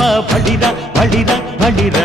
సీతమ్మ బడిర బడిర బడిర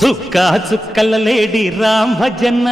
చుక్క చుక్కల లేడి రామ్ భజన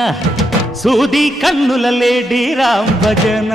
సూది కన్నుల లేడి రామ్ భజన.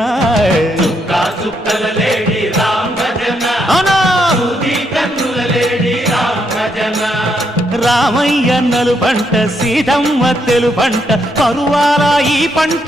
రామయ్య నలు పంట సీతమ్మ తెలు పంట పరువాల ఈ పంట